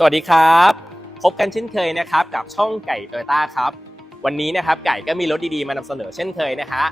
สวัสดีครับ พบกันเช่นเคยนะครับกับช่องไก่โตโยต้าครับ วันนี้นะครับไก่ก็มีรถดีๆมานำเสนอเช่นเคยนะฮะ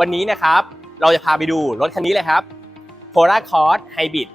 วันนี้นะครับเราจะพาไปดูรถคันนี้เลยครับ p o l a r Cross Hybrid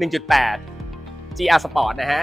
1.8 GR Sport นะฮะ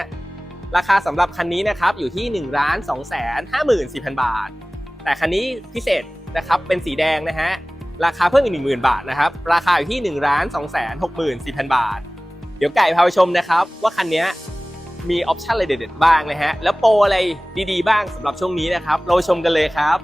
ราคาสำหรับคันนี้นะครับอยู่ที่ 1 2 5 4 0 0 0 บาท แต่คันนี้พิเศษนะครับเป็นสีแดงนะฮะราคาเพิ่มอีก 10,000 บาทนะครับราคาอยู่ที่ 1 2 6 4 0 0 0 บาท เดี๋ยวไก่พาไปชมนะครับว่าคันนี้ มีออปชันอะไรเด็ดๆบ้างนะฮะ แล้วโปรอะไรดีๆบ้างสำหรับช่วงนี้นะครับ เราชมกันเลยครับ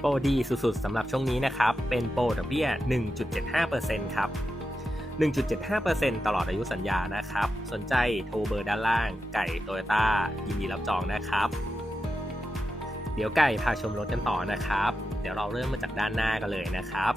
โปรดีสุดๆสำหรับช่วงนี้นะครับ เป็นโปรดอกเบี้ย 1.75%ครับ 1.75%ตลอดอายุสัญญานะครับ สนใจโทรเบอร์ด้านล่าง ไก่โตโยต้ายินดีรับจองนะครับ เดี๋ยวไก่พาชมรถกันต่อนะครับ เดี๋ยวเราเริ่มมาจากด้านหน้ากันเลยนะครับ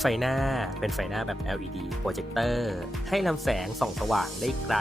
ไฟหน้าเป็นไฟหน้าแบบ LED โปรเจคเตอร์ให้ลำแสงส่องสว่างได้ไกล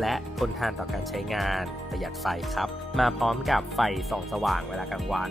และทนทานต่อการใช้งานประหยัดไฟครับ มาพร้อมกับไฟส่องสว่างเวลากลางวัน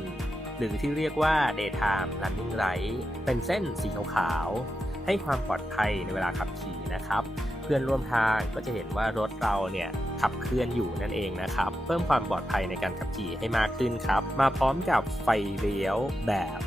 หรือที่เรียกว่า daytime running light เป็นเส้นสีขาวๆให้ความปลอดภัยในเวลาขับขี่นะครับ เพื่อนร่วมทางก็จะเห็นว่ารถเราเนี่ยขับเคลื่อนอยู่นั่นเองนะครับ เพิ่มความปลอดภัยในการขับขี่ให้มากขึ้นครับ มาพร้อมกับไฟเลี้ยวแบบ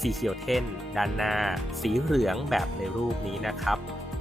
สีเขียวเทนด้านหน้า สีเหลืองแบบในรูปนี้นะครับ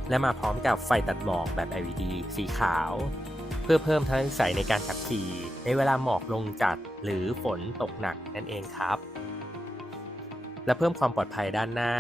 และมาพร้อมกับไฟตัดหมอกแบบ LED สีขาว เพื่อเพิ่มทัศนวิสัยในการขับขี่ ในเวลาหมอกลงจัดหรือฝนตกหนักนั่นเองครับและเพิ่มความปลอดภัยด้านหน้า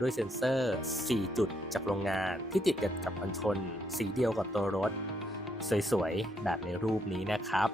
ด้วยเซ็นเซอร์ 4 จุดจากโรงงานที่ติดกับกับกันชน สีเดียวกับตัวรถ สวยๆ แบบในรูปนี้นะครับ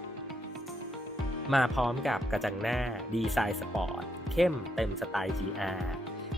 มาพร้อมกับกระจังหน้าดีไซน์สปอร์ต เข้มเต็มสไตล์ GR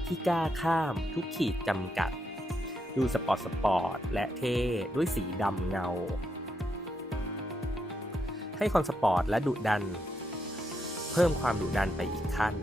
ที่กล้าข้ามทุกขีดจำกัด ดูสปอร์ตสปอร์ต และเท่ด้วยสีดำเงา ให้ความสปอร์ตและดุดัน เพิ่มความดุดันไปอีกขั้น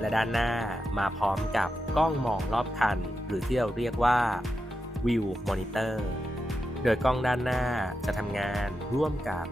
และด้านหน้ามาพร้อมกับกล้องมองรอบคัน หรือที่เราเรียกว่า View Monitor โดยกล้องด้านหน้าจะทำงานร่วมกับ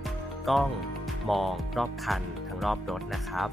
กล้อง มองรอบคันทั้งรอบรถนะครับ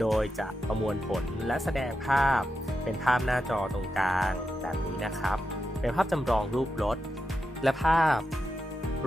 โดยจะประมวลผลและแสดงภาพเป็นภาพหน้าจอตรงกลางแบบนี้นะครับ เป็นภาพจำลองรูปรถ และภาพ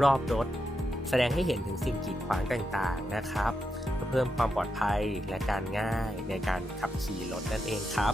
รอบรถ แสดงให้เห็นถึงสิ่งกีดขวางต่างๆนะครับ เพื่อเพิ่มความปลอดภัยและการง่ายในการขับขี่รถนั่นเองครับ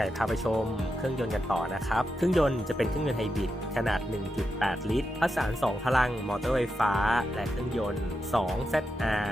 ก่พาไปชมเครื่องยนต์กันต่อนะครับ เครื่องยนต์จะเป็นเครื่องยนต์ไฮบริดขนาด 1.8 ลิตรผสาน 2 พลังมอเตอร์ไฟฟ้า และเครื่องยนต์ 2 ZR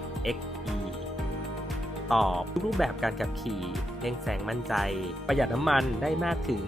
FXE ตอบทุกรูปแบบการขับขี่เร่งแซงมั่นใจ ประหยัดน้ำมันได้มากถึง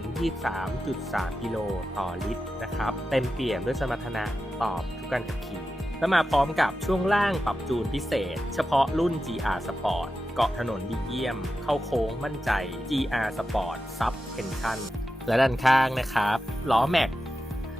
23.3 กิโลต่อลิตรนะครับ เต็มเปี่ยมด้วยสมรรถนะตอบทุกการขับขี่ และมาพร้อมกับช่วงล่างปรับจูนพิเศษ เฉพาะรุ่น GR Sport เกาะถนนดีเยี่ยม เข้าโค้งมั่นใจ GR Sport Suspension และด้านข้างนะครับล้อแม็ก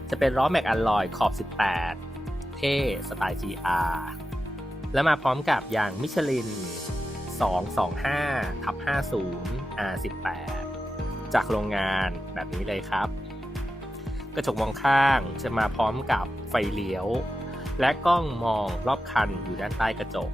จะเป็นล้อแม็กอลลอยขอบ 18 เท่สไตล์ GR และมาพร้อมกับยางมิชลิน 225ทับ50 R18 จากโรงงานแบบนี้เลยครับ กระจกมองข้างจะมาพร้อมกับไฟเลี้ยว และกล้องมองรอบคันอยู่ด้านใต้กระจก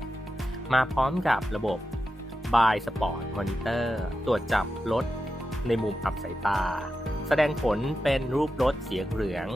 มาพร้อมกับระบบ By Sport Monitor ตรวจจับรถในมุมอับสายตา แสดงผลเป็นรูปรถเสียงเหลือง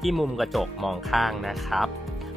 ที่มุมกระจกมองข้างนะครับ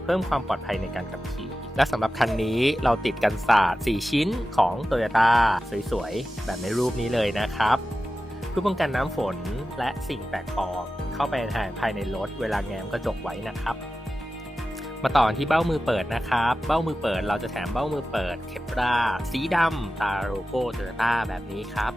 เพิ่มความปลอดภัยในการขับขี่ และสำหรับคันนี้เราติดกันศาสตร์ 4 ชิ้นของ Toyota สวยๆ แบบในรูปนี้เลยนะครับเพื่อป้องกันน้ำฝนและสิ่งแปลกปลอมเข้าไปภายในรถเวลาแง้มกระจกไว้นะครับ มาต่อที่เบ้ามือเปิดนะครับ เบ้ามือเปิดเราจะแถมเบ้ามือเปิดเคปราสีดำตาโลโก้โตโยต้าแบบนี้ครับ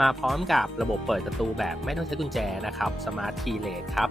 มาพร้อมกับระบบเปิดประตูแบบไม่ต้องใช้กุญแจนะครับ Smart Key l e s ครับ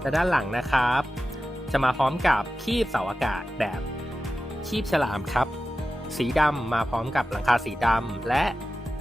และด้านหลังนะครับ จะมาพร้อมกับคีบเสาอากาศแบบคีบฉลามครับ สีดำมาพร้อมกับหลังคาสีดำและ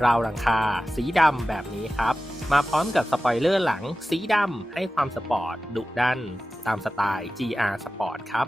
ราวหลังคาสีดำแบบนี้ครับ มาพร้อมกับสปอยเลอร์หลังสีดำให้ความสปอร์ตดุดัน ตามสไตล์ GR Sport ครับ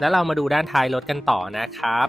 แล้วเรามาดูด้านท้ายรถกันต่อนะครับ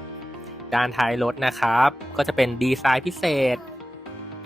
ด้านท้ายรถนะครับ ก็จะเป็นดีไซน์พิเศษ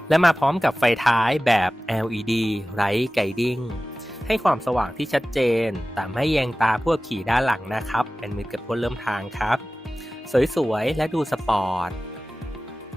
และมาพร้อมกับไฟท้ายแบบ LED ไร้ไกดิ้งให้ความสว่างที่ชัดเจน แต่ไม่แยงตาพวกขี่ด้านหลังนะครับ เป็นมิตรกับผู้เริ่มทางครับ สวยๆ และดูสปอร์ต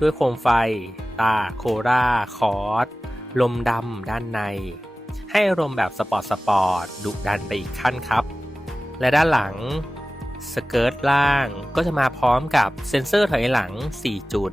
ด้วยโคมไฟ ตาโคราคอร์ส ลมดำด้านใน ให้อารมณ์แบบสปอร์ตสปอร์ตดุดันไปอีกขั้นครับ และด้านหลังสเกิร์ตล่างก็จะมาพร้อมกับเซ็นเซอร์ถอยหลัง 4 จุด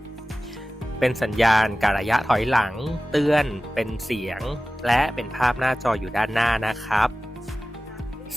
เป็นสัญญาณการระยะถอยหลัง เตือนเป็นเสียง และเป็นภาพหน้าจออยู่ด้านหน้านะครับ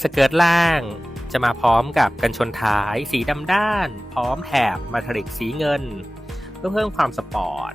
สเกิร์ตล่างจะมาพร้อมกับกันชนท้ายสีดำด้าน พร้อมแถบมาทริกสีเงิน เพื่อเพิ่มความสปอร์ต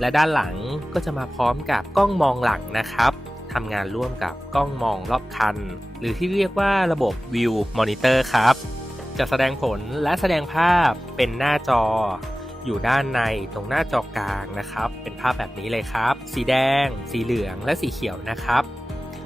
และด้านหลังก็จะมาพร้อมกับกล้องมองหลังนะครับทำงานร่วมกับกล้องมองรอบคัน หรือที่เรียกว่าระบบวิวมอนิเตอร์ครับ จะแสดงผลและแสดงภาพเป็นหน้าจอ อยู่ด้านในตรงหน้าจอกลางนะครับ เป็นภาพแบบนี้เลยครับ สีแดง สีเหลืองและสีเขียวนะครับ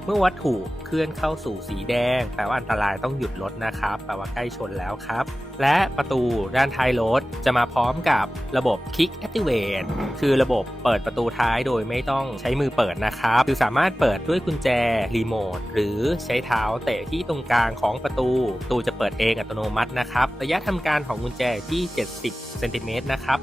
มื่อวัตถุเคลื่อนเข้าสู่สีแดง แปลว่าอันตรายต้องหยุดรถนะครับ แปลว่าใกล้ชนแล้วครับ และประตูด้านท้ายรถจะมาพร้อมกับระบบ Kick Activate คือระบบเปิดประตูท้ายโดยไม่ต้องใช้มือเปิดนะครับ คือสามารถเปิดด้วยกุญแจรีโมทหรือใช้เท้าเตะที่ตรงกลางของประตูประตูจะเปิดเองอัตโนมัตินะครับระยะทำการของกุญแจที่ 70เซนติเมตรนะครับ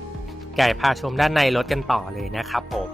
ไก่พาชมด้านในรถกันต่อเลยนะครับผม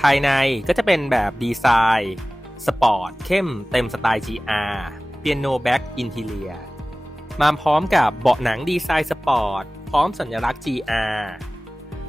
ภายในก็จะเป็นแบบดีไซน์ สปอร์ต เข้มเต็มสไตล์ GR เปียโนแบ็กอินทีเลียมาพร้อมกับเบาะหนังดีไซน์สปอร์ต พร้อมสัญลักษณ์ GR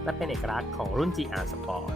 และเป็นเอกลักษณ์ของรุ่น GR Sport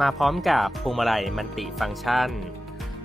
มาพร้อมกับพวงมาลัยมันติฟังก์ชัน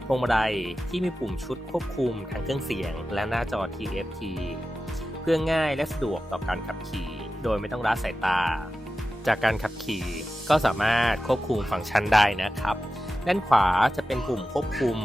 พวงมาลัยที่มีปุ่มชุดควบคุมทั้งเครื่องเสียง และหน้าจอ TFT เพื่อง่ายและสะดวกต่อการขับขี่ โดยไม่ต้องละสายตา จากการขับขี่ก็สามารถควบคุมฟังก์ชันได้นะครับ ด้านขวาจะเป็นปุ่มควบคุม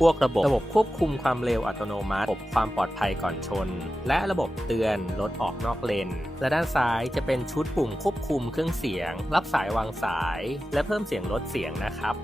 พวกระบบระบบควบคุมความเร็วอัตโนมัติระบบความปลอดภัยก่อนชน และระบบเตือนรถออกนอกเลน และด้านซ้ายจะเป็นชุดปุ่มควบคุมเครื่องเสียง รับสายวางสาย และเพิ่มเสียงลดเสียงนะครับ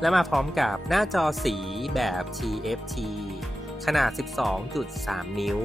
และมาพร้อมกับหน้าจอสีแบบ TFT ขนาด 12.3 นิ้ว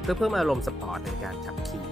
เพื่อเพิ่มอารมณ์สปอร์ตในการขับขี่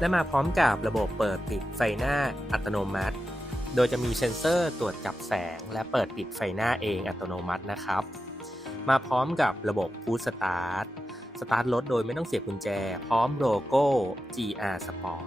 และมาพร้อมกับระบบเปิดปิดไฟหน้าอัตโนมัติ โดยจะมีเซ็นเซอร์ตรวจจับแสง และเปิดปิดไฟหน้าเองอัตโนมัตินะครับ มาพร้อมกับระบบพู s สตาร์ทสตาร์ทรถโดยไม่ต้องเสียบกุญแจ พร้อมโลโก้ GR Sport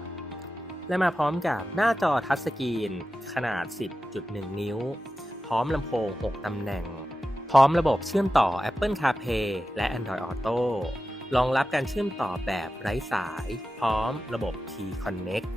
และมาพร้อมกับหน้าจอทัชสกรีนขนาด 10.1 นิ้ว พร้อมลำโพง 6 ตำแหน่ง พร้อมระบบเชื่อมต่อ Apple CarPlay และ Android Auto รองรับการเชื่อมต่อแบบไร้สาย พร้อมระบบ T Connect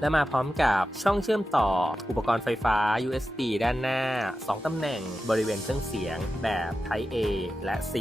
และมาพร้อมกับช่องเชื่อมต่ออุปกรณ์ไฟฟ้า USB ด้านหน้า 2ตำแหน่งบริเวณเครื่องเสียงแบบ Type A และ C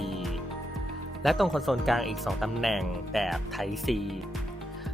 และตรงคอนโซลกลางอีก 2ตำแหน่งแบบ Type C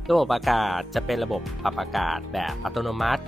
ระบบอากาศจะเป็นระบบปรับอากาศแบบอัตโนมัติ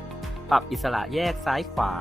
ปรับอิสระแยกซ้ายขวา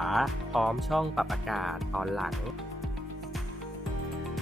พร้อมช่องปรับอากาศตอนหลัง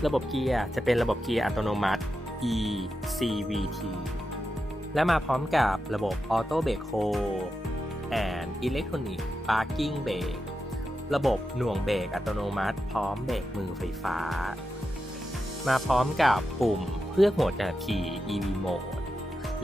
ระบบเกียร์จะเป็นระบบเกียร์อัตโนมัติ ECVT และมาพร้อมกับระบบ Auto Brake Hold and Electronic Parking Brake ระบบหน่วงเบรกอัตโนมัติ พร้อมเบรกมือไฟฟ้า มาพร้อมกับปุ่มเพื่อโหมดการขี่ EV Mode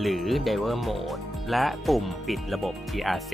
หรือ Driver Mode และปุ่มปิดระบบ TRC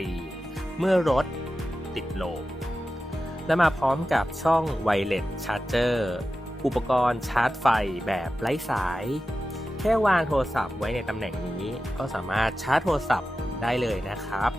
เมื่อรถติดลมและมาพร้อมกับช่อง Wireless Charger อุปกรณ์ชาร์จไฟแบบไร้สาย แค่วางโทรศัพท์ไว้ในตำแหน่งนี้ ก็สามารถชาร์จโทรศัพท์ได้เลยนะครับ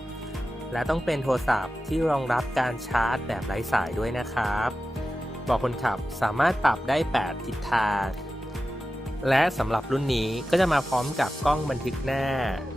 และต้องเป็นโทรศัพท์ที่รองรับการชาร์จแบบไร้สายด้วยนะครับบอกคนขับสามารถปรับได้ 8 ทิศทาง และสำหรับรุ่นนี้ก็จะมาพร้อมกับกล้องบันทึกหน้า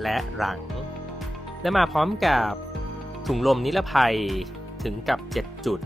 และหลัง และมาพร้อมกับถุงลมนิรภัยถึงกับ 7 จุด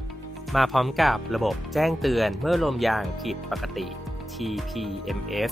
มาพร้อมกับระบบแจ้งเตือนเมื่อลมยางผิดปกติ TPMS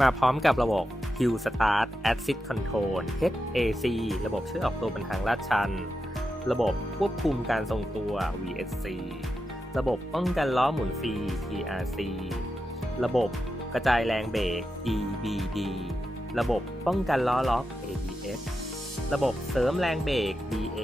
มาพร้อมกับระบบ Hill Start Assist Control HAC ระบบช่วยออกตัวบนทางลาดชัน ระบบควบคุมการทรงตัว VSC ระบบป้องกันล้อหมุนฟรี TRC ระบบกระจายแรงเบรก EBD ระบบป้องกันล้อล็อก ABS ระบบเสริมแรงเบรก BA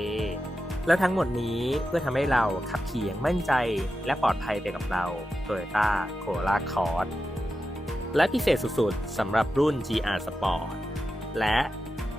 แล้วทั้งหมดนี้เพื่อทำให้เราขับขี่อย่างมั่นใจและปลอดภัยไปกับเรา Toyota Corolla Cross และพิเศษสุดๆสำหรับรุ่น GR Sport และ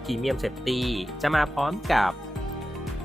Premium Safety จะมาพร้อมกับ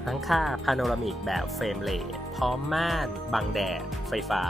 ทั้งค่าพาโนรามิกแบบเฟรมเลสพร้อมม่าน บังแดด ไฟฟ้า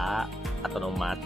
อัตโนมัติ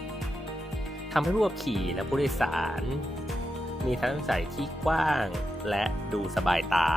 ทำให้ผู้ขับขี่และผู้โดยสาร มีทัศนวิสัยที่กว้างและดูสบายตา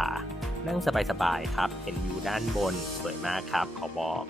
นั่งสบายๆครับ เห็นวิวด้านบนสวยมากครับขอบอก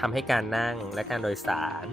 ทำให้การนั่งและการโดยสาร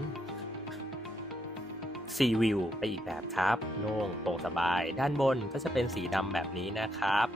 ซีวิวไปอีกแบบครับโล่งโปร่งสบาย ด้านบนก็จะเป็นสีดำแบบนี้นะครับ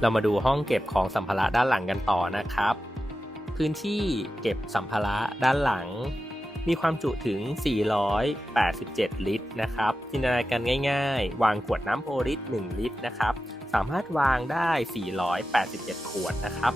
เรามาดูห้องเก็บของสัมภาระด้านหลังกันต่อนะครับ พื้นที่เก็บสัมภาระด้านหลัง มีความจุถึง 487 ลิตรนะครับจินตนาการง่าย ๆ วางขวดน้ำโอริส1ลิตรนะครับ สามารถวางได้ 487 ขวดนะครับ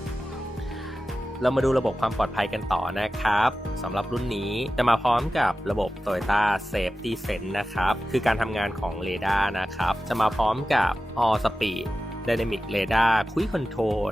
เรามาดูระบบความปลอดภัยกันต่อนะครับสำหรับรุ่นนี้จะมาพร้อมกับระบบ Toyota Safety Sense นะครับ คือการทำงานของเรดาร์นะครับ จะมาพร้อมกับ All Speed Dynamic Radar Quick Control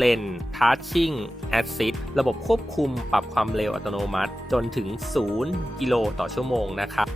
Lane Touching Assist ระบบควบคุมปรับความเร็วอัตโนมัติ จนถึง 0 กิโลต่อชั่วโมงนะครับ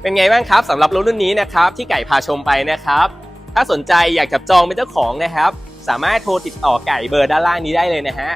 เป็นไงบ้างครับสำหรับรถรุ่นนี้นะครับที่ไก่พาชมไปนะครับ ถ้าสนใจอยากจับจองเป็นเจ้าของนะครับ สามารถโทรติดต่อไก่เบอร์ด้านล่างนี้ได้เลยนะฮะ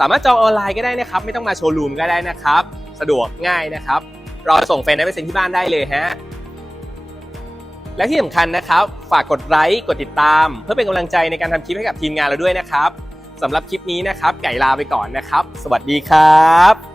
สามารถจองออนไลน์ก็ได้นะครับ ไม่ต้องมาโชว์รูมก็ได้นะครับ สะดวกง่ายนะครับรอส่งแฟนได้ไปเซ็นที่บ้านได้เลยฮะและที่สำคัญนะครับ ฝากกดไลค์กดติดตาม เพื่อเป็นกำลังใจในการทำคลิปให้กับทีมงานเราด้วยนะครับสำหรับคลิปนี้นะครับ ไก่ลาไปก่อนนะครับ สวัสดีครับ